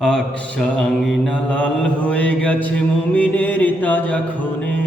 আকশা আঙিনা লাল হয়ে গেছে মুমিনের তাজা খুনে।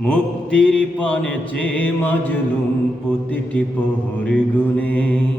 মুক্তির পানে চেয়ে মাজলুম প্রতিটি প্রহরে গুনে।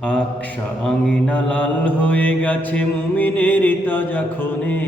আকশা আঙিনা লাল হয়ে গেছে মুমিনের তাজা খুনে।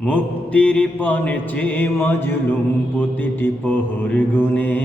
মুক্তির পানে চেয়ে মাজলুম প্রতিটি প্রহর গুনে।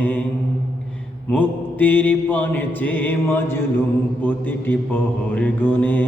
মুক্তির পানে চেয়ে মাজলুম প্রতিটি প্রহর গুনে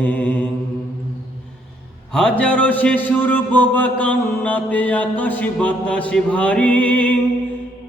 হাজারো শিশুর বোবা কান্নাতে আকাশি বাতাসি ভারী।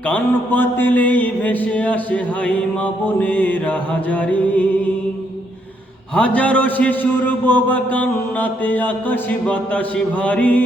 কান পাতিলেই ভেসে আসে হাই মা বোনেরা হাজারি। হাজারো শিশুর বোবা কান্নাতে আকাশি বাতাসি ভারী।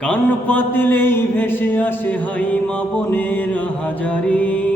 কান পাতিলেই ভেসে আসে হাই মা বোনেরা হাজারি।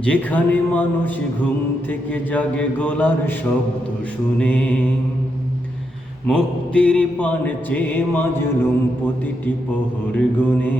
যেখানে মানুষ ঘুম থেকে জাগে গলার শব্দ শুনে। মুক্তির পান চেয়ে মাজলুম প্রতিটি পোহর গুনে।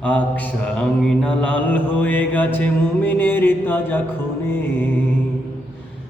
আকশা আঙিনা লাল হয়ে গেছে মুমিনের তাজা খুনে।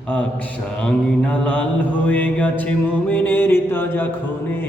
আকশা আঙিনা লাল হয়ে গেছে মুমিনের তাজা খুনে।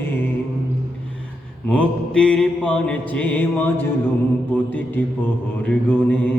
মুক্তির পান চেয়ে মাজলুম প্রতিটি পোহর গুনে।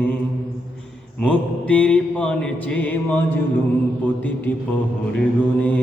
মুক্তির পানে চেয়ে মাজলুম প্রতিটি প্রহর গুনে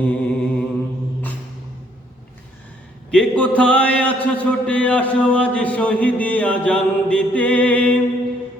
কে কোথায় আছো ছোটে, আসো আজ শহীদে আজান দিতে।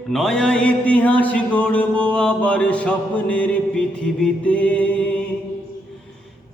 নয়া ইতিহাস গড়ব আবার স্বপ্নের পৃথিবীতে।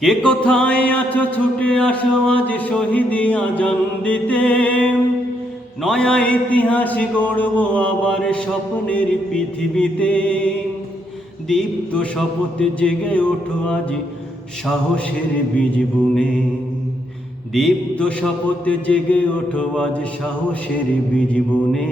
কে কোথায় আছো ছুটে, আসো আজ শহীদে আজান দিতে। নয়া ইতিহাস গড়ব আবার স্বপ্নের পৃথিবীতে। দীপ্ত শপথ জেগে ওঠো আজ সাহসের বীজ বুনে। দীপ্ত শপথ জেগে ওঠো আজ সাহসের বীজ বুনে।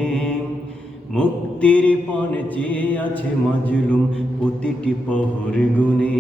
মুক্তির পান চেয়ে আছে মাজলুম প্রতিটি প্রহর গুনে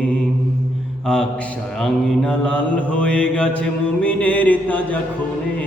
আকশা আঙিনা লাল হয়ে গেছে মুমিনের তাজা খুনে।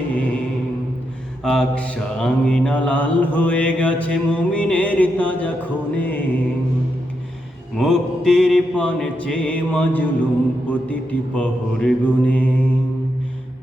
আকশা লাল হয়ে গেছে মুমিনের তাজা খুনে। মুক্তির পানে চেয়ে মাজলুম প্রতিটি প্রহর গুনে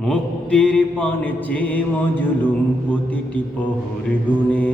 মুক্তির পানে চেয়ে মজলুম প্রতিটি প্রহর গুনে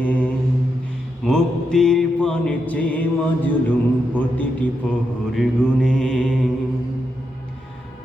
মুক্তির পানে চেয়ে মজলুম প্রতিটি প্রহর গুনে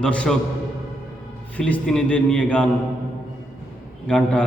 দর্শক, ফিলিস্তিনিদের নিয়ে গান, গানটা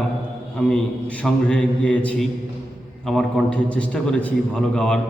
আমি সংগ্রহে গিয়েছি। আমার কণ্ঠে চেষ্টা করেছি ভালো গাওয়ার।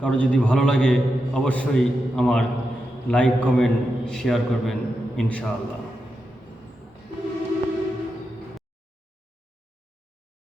কারও যদি ভালো লাগে, অবশ্যই আমার লাইক, কমেন্ট, শেয়ার করবেন, ইনশাআল্লাহ।